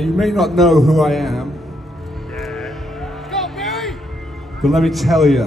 you may not know who I am, but let me tell you.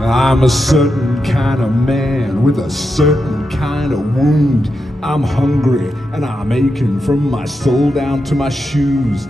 I'm a certain kind of man with a certain kind of wound. I'm hungry and I'm aching from my soul down to my shoes.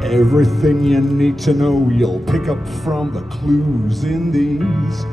Everything you need to know, you'll pick up from the clues in these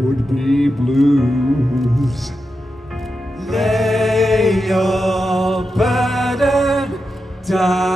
would be blues. Lay your burden down.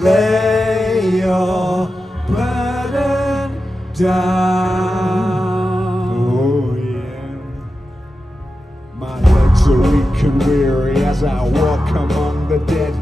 Lay your burden down. Oh, yeah. My legs are weak and weary as I walk among the dead.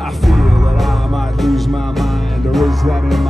I fear that I might lose my mind, or is that in my?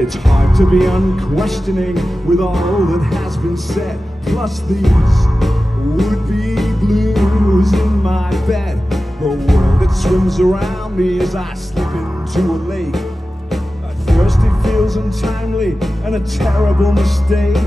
It's hard to be unquestioning with all that has been said. Plus these would be blues in my bed. The world that swims around me as I slip into a lake. A thirsty feels untimely and a terrible mistake.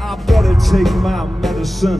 I better take my medicine,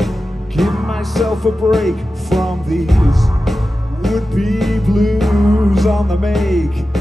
give myself a break from these would-be blues on the make.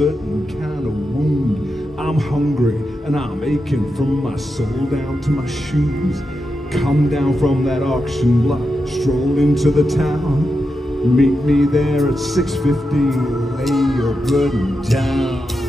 Certain kind of wound. I'm hungry and I'm aching from my soul down to my shoes. Come down from that auction block, stroll into the town. Meet me there at 6:15. Lay your burden down.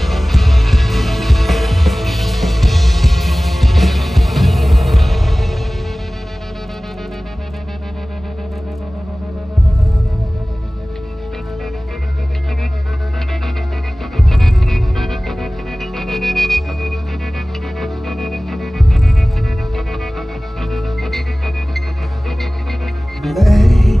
Lay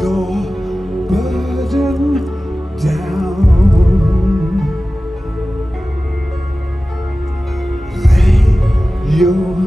your burden down. Lay your